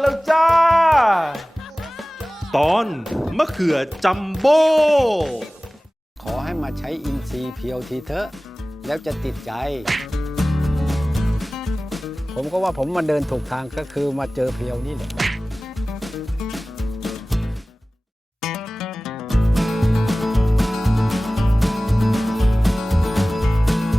แล้วจ้า ตอนมะเขือจัมโบ้ขอให้มาใช้อินทรีย์เพียวทีเถอะ แล้วจะติดใจ ผมก็ว่าผมมาเดินถูกทางก็คือมาเจอเพียวนี่แหละ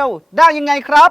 ยวได้ยังไงครับ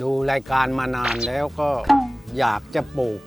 ดูรายการมานานแล้วก็อยากจะปลูก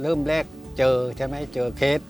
เริ่มแรกเจอใช่ไหมเจอเคส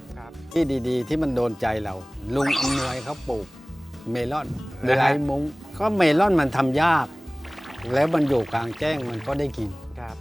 ที่ดีๆ ที่มันโดนใจเรา ลุงอำนวยเขาปลูกเมลอนนะฮะ ไรมุ้งก็เมลอนมันทำยาก แล้วมันอยู่กลางแจ้งมันก็ได้กิน ครับ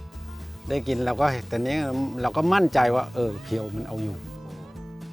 ได้กินเราก็แต่นี้เราก็มั่นใจว่า เออเพียวมันเอาอยู่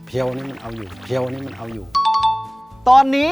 เพียวนี่มันเอาอยู่ เพียวนี่มันเอาอยู่ ตอนนี้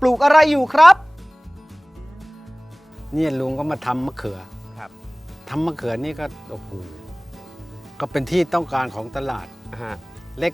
ปลูกอะไรอยู่ครับ เนี่ยลุงก็มาทำมะเขือครับทำมะเขือนี่ก็โอ้โหก็เป็นที่ต้องการของตลาด ฮะ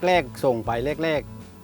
แรกๆ ส่งไปแรก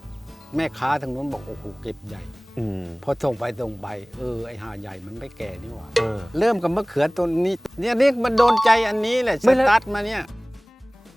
ๆ แม่ค้าทางนู้นบอกโอ้โหเก็บใหญ่ อืมพอส่งไปส่งไป เออไอหาใหญ่มันไม่แก่นี่หว่า เออ เริ่มกับมะเขือตัวนี้ เนี่ยนี่มันโดนใจอันนี้แหละสไม่ละตาร์ทมาเนี่ย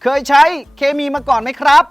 เคยใช้เคมีมาก่อนไหมครับ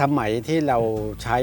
สมัยที่เราใช้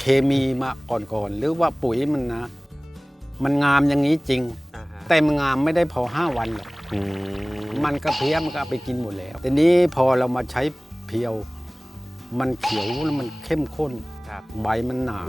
เคมีมาก่อนๆหรือว่าปุ๋ยมันนะ มันงามอย่างนี้จริง อ่าฮะแต่มันงามไม่ได้พอ 5 วันหรอกอืมมันกระเพี้ยมันก็เอาไปกินหมดแล้ว แต่นี้พอเรามาใช้เพียว มันเขียวแล้วมันเข้มข้น ครับใบมันหนา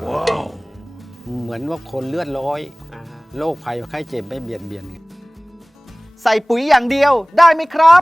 เหมือนว่าคนเลือดร้อยอ่าฮะ โรคภัยไข้เจ็บไม่เบียดเบียนไงใส่ปุ๋ยอย่างเดียวได้ไหมครับ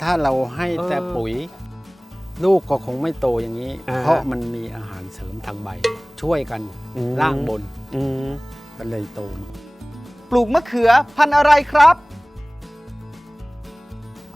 ถ้าเราให้แต่ปุ๋ย ลูกก็คงไม่โตอย่างนี้ อ่า เพราะมันมีอาหารเสริมทางใบ ช่วยกันอืมล่างบนอืมก็เลยโตปลูกมะเขือพันธุ์อะไรครับ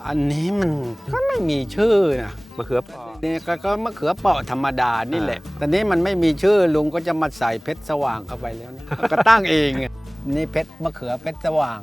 อันนี้มันก็ไม่มีชื่อนะมะเขือเปอนี่ก็ก็มะเขือเปราะธรรมดานี่แหละอ่าแต่นี้มันไม่มีชื่อลุงก็จะมาใส่เพชรสว่างเข้าไปแล้วนี่ก็ตั้งเองอะนี่เพชรมะเขือเพชรสว่าง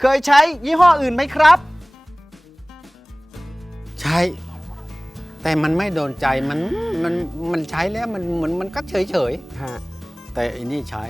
เคยใช้ยี่ห้ออื่นไหมครับ ใช้ แต่มันไม่โดนใจมันมันมันใช้แล้วมันเหมือนมันก็เฉยเฉยฮะๆแต่อันนี้ใช้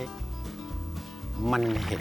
มันเห็น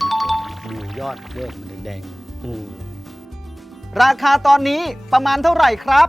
ผลดูยอดเลือดมันแดงอืมราคาตอนนี้ประมาณเท่าไหร่ครับ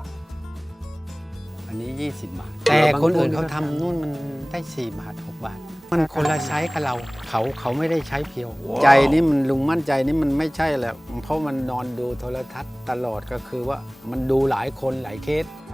ๆอันนี้ 20 บาท แต่คนอื่นเขาทำนู่นมันได้ 4 บาท 6 บาท มันคนละไซส์กับเราเขาเขาไม่ได้ใช้เพียว ใจนี่มันลุงมั่นใจนี่มันไม่ใช่แหละเพราะมันนอนดูโทรทัศน์ตลอดก็คือว่ามันดูหลายคนหลายเคสครับ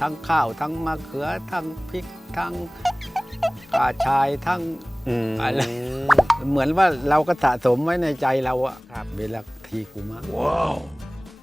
ทั้งข้าวทั้งมะเขือทั้งพริกทั้งกาชายทั้งอืมอะไรเหมือนว่าเราก็สะสมไว้ในใจเราอะครับเวลาทีกูมา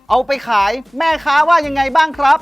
เอาไปขายแม่ค้าว่ายังไงบ้างครับ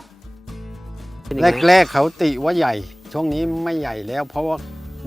เป็นยังไงแรกๆเขาติว่าใหญ่ ช่วงนี้ไม่ใหญ่แล้ว เพราะว่า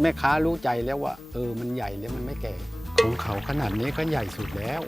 แม่ค้ารู้ใจแล้วว่า เออมันใหญ่แล้วมันไม่แก่ ของเขาขนาดนี้ก็ใหญ่สุดแล้ว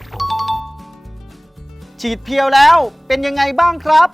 ฉีดเพียวแล้วเป็นยังไงบ้างครับ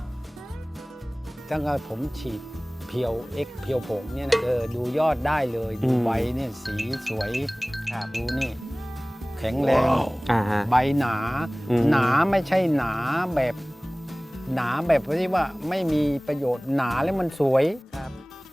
ตั้งแต่ผมฉีดเพียวเอ็กเพียวผงเนี่ยนะเออดูยอดได้เลยดูใบเนี่ยสีสวยครับดูนี่แข็งแรง อ่าฮะ ใบหนา อืม หนาไม่ใช่หนาแบบ หนาแบบที่ว่าไม่มีประโยชน์หนาแล้วมันสวยครับ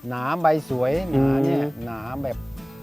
หนาใบสวยหนาเนี่ยอืมหนาแบบ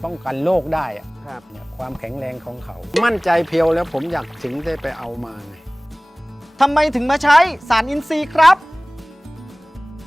ป้องกันโรคได้อะครับเนี่ยความแข็งแรงของเขา มั่นใจเพียวแล้วผมอยากถึงได้ไปเอามาไง ทำไมถึงมาใช้สารอินทรีย์ครับ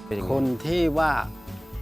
เป็นยังไงคนที่ว่า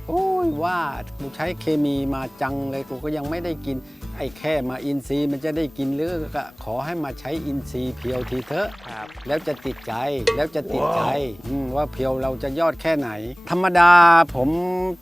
โอ้ยว่ากูใช้เคมีมาจังเลยกูก็ยังไม่ได้กิน ไอ้แค่มาอินทรีย์มันจะได้กินหรือก็ขอให้มาใช้อินทรีย์เพียวทีเถอะครับ แล้วจะติดใจแล้วจะติดใจอืมว่าเพียวเราจะยอดแค่ไหน ธรรมดาผม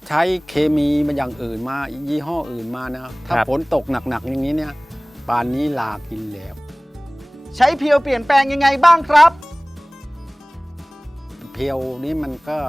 ใช้เคมีมาอย่างอื่นมายี่ห้ออื่นมานะถ้าฝนตกหนักๆอย่างนี้เนี่ยป่านนี้ลากินแล้ว ใช้เพียวเปลี่ยนแปลงยังไงบ้างครับ เพียวนี้มันก็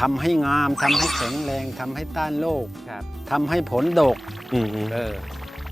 ทำให้งามทำให้แข็งแรงทำให้ต้านโรคครับ ทำให้ผลดกอืมอืมเออ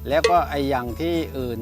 แล้วก็ไออย่างที่อื่น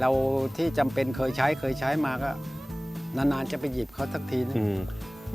เราที่จำเป็นเคยใช้เคยใช้มาก็ นานๆจะไปหยิบเขาสักทีนึง อืม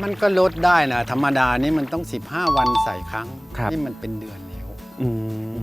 มันก็ลดได้นะธรรมดานี่มันต้อง 15 วันใส่ครั้ง ครับ นี่มันเป็นเดือนแล้ว อื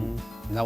มเรา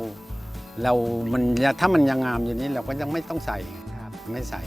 เรามันถ้ามันยังงามอยู่นี้เราก็ยังไม่ต้องใส่ไงครับ ไม่ใส่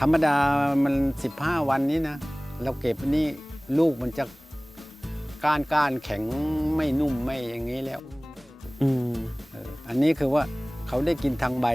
ธรรมดามัน 15 วันนี้นะ เราเก็บนี่ ลูกมันจะก้านก้านแข็งไม่นุ่มไม่อย่างนี้แล้วอืมเอออันนี้คือว่าเขาได้กินทางใบ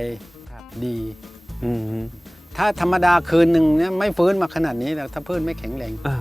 ครับดี อืมถ้าธรรมดาคืนหนึ่งเนี่ยไม่ฟื้นมาขนาดนี้แล้วถ้าพืชไม่แข็งแรงอ่า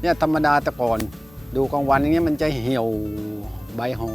เนี่ยธรรมดาแต่ก่อน ดูกลางวันอย่างเงี้ยมันจะเหี่ยวใบห่อ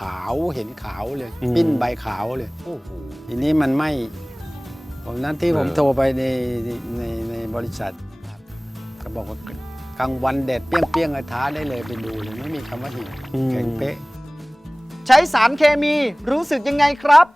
ขาวเห็นขาวเลย ปิ้นใบขาวเลย โอ้โหทีนี้มันไม่ผมนั้นที่ผมเออโทรไปในในในบริษัทก็บอกว่า กลางวันแดดเปรี้ยงๆอะท้าได้เลยไปดูเลยไม่มีคำว่าเหี่ยวแข็งเป๊ะ ใช้สารเคมีรู้สึกยังไงครับ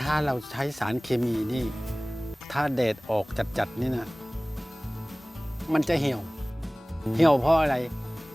ถ้าเราใช้สารเคมีนี่ ถ้าแดดออกจัดๆนี่นะ มันจะเหี่ยว เหี่ยวเพราะอะไร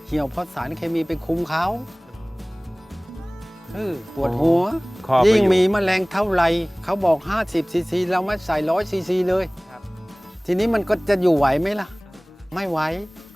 เหี่ยวเพราะสารเคมีไปคุมเขาเออปวดหัว ครอบไปยิ่งอมีแมลงเท่าไหร่เขาบอก 50ซีซีเราไม่ใส่ร้อยซีซีเลย ครับ ทีนี้มันก็จะอยู่ไหวไหมล่ะ ไม่ไหว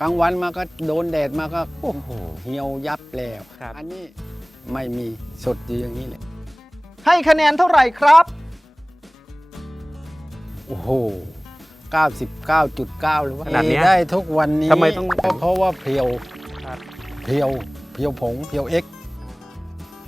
กลางวันมาก็โดนแดดมาก็โอ้โหเหี่ยวยับแล้ว ครับ อันนี้ไม่มีสดอยู่อย่างนี้แหละให้คะแนนเท่าไหร่ครับ โอ้โห 99.9 หรือว่าขนาดเนี้ยได้ทุกวันนี้ทำไมต้องก็เพราะว่าเพียวครับเพียวเพียวผงเพียวเอ็ก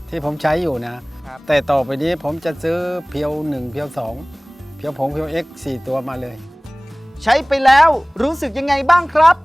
ที่ผมใช้อยู่นะ ครับ แต่ต่อไปนี้ผมจะซื้อเพียวหนึ่งเพียวสองเพียวผงเพียวเอ็กสี่ตัวมาเลย ใช้ไปแล้วรู้สึกยังไงบ้างครับ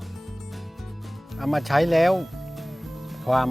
เอามาใช้แล้ว ความ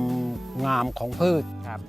งามของพืช ครับ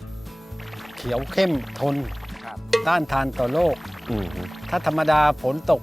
เขียวเข้มทน ครับ ต้านทานต่อโรคอืมถ้าธรรมดาฝนตก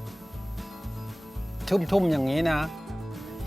ชุ่มๆอย่างนี้นะ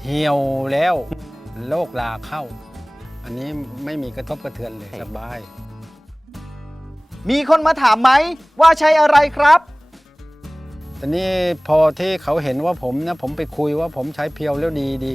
เหี่ยวแล้วโรคลาเข้า อันนี้ไม่มีกระทบกระเทือนเลยสบาย มีคนมาถามไหมว่าใช้อะไรครับ ตอนนี้พอที่เขาเห็นว่าผมนะผมไปคุยว่าผมใช้เพียวแล้วดีดี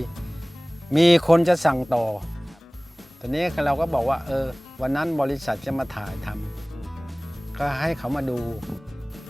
มีคนจะสั่งต่อตอนนี้เราก็บอกว่า เออ วันนั้นบริษัทจะมาถ่ายทำก็ให้เขามาดู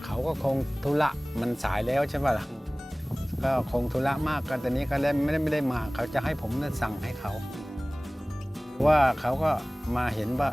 เขาก็คงธุระมันสายแล้วใช่ไหมล่ะก็คงธุระมากกันตอนนี้ก็เลยไม่ได้ไม่ได้มา เขาจะให้ผมนั่นสั่งให้เขา ว่าเขาก็มาเห็นว่า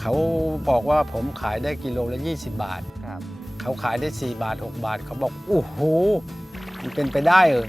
เขาบอกว่าผมขายได้กิโลละ 20 บาท เขาขายได้ 4 บาท 6 บาท เขาบอกโอ้โหมันเป็นไปได้เออ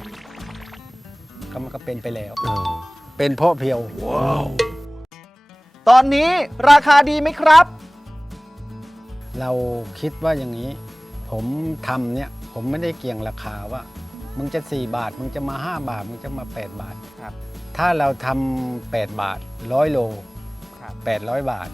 ก็มันก็เป็นไปแล้วเออเป็นเพราะเพียว ตอนนี้ราคาดีไหมครับ เราคิดว่าอย่างนี้ ผมทำเนี่ย ผมไม่ได้เกี่ยงราคาว่า มึงจะ 4 บาท มึงจะมา 5 บาท มึงจะมา 8 บาท ครับ ถ้าเราทำ8บาทร้อยโลครับ800 บาท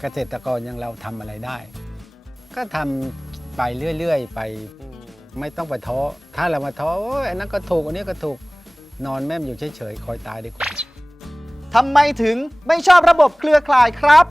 เกษตรกรอยังเราทำอะไรได้ ก็ทำไปเรื่อยๆ ไปอืมไม่ต้องไปท้อถ้าเรามาท้อโอ้ยอันนั้นก็ถูกอันนี้ก็ถูกนอนแม่มอยู่เฉยๆคอยตายดีกว่าทำไมถึงไม่ชอบระบบเครือข่ายครับ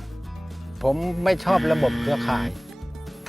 ผมไม่ชอบระบบเครือข่าย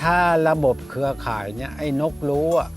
ถ้าระบบเครือข่ายเนี่ยไอ้นกรู้อะ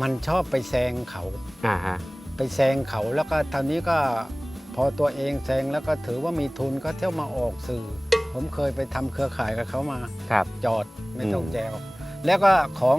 มันชอบไปแซงเขาอ่าฮะไปแซงเขาแล้วก็ตอนนี้ก็พอตัวเองแซงแล้วก็ถือว่ามีทุนก็เที่ยวมาออกสื่อ ผมเคยไปทำเครือข่ายกับเขามาครับจอดไม่ต้องอืมแจวแล้วก็ของ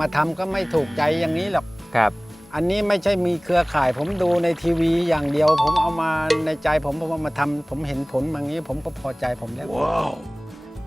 มาทำก็ไม่ถูกใจอย่างนี้หรอกครับ อันนี้ไม่ใช่มีเครือข่าย ผมดูในทีวีอย่างเดียว ผมเอามาในใจผมผมเอามาทำผมเห็นผลอย่างนี้ผมก็พอใจผมแล้ว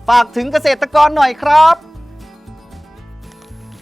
ฝากถึงเกษตรกรหน่อยครับ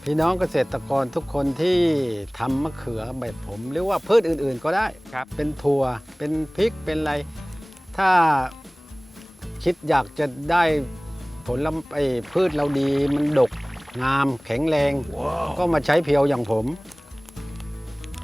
พี่น้องเกษตรกรทุกคนที่ทำมะเขือแบบผม หรือว่าพืชอื่นๆก็ได้ครับเป็นถั่วเป็นพริกเป็นอะไร ถ้า คิดอยากจะได้ผลลำไอ้พืชเราดีมันดกงามแข็งแรงก็มาใช้เพียวอย่างผม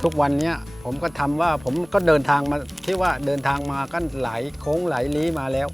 ทุกวันเนี้ยผมก็ทำว่าผมก็เดินทางมาที่ว่าเดินทางมาก็หลายโค้งหลายลี้มาแล้ว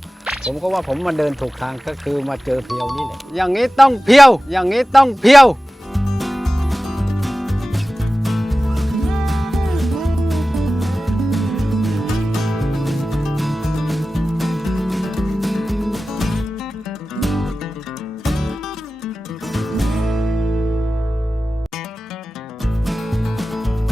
ผมก็ว่าผมมาเดินถูกทางก็คือมาเจอเพียวนี่แหละอย่างนี้ต้องเพียว อย่างนี้ต้องเพียว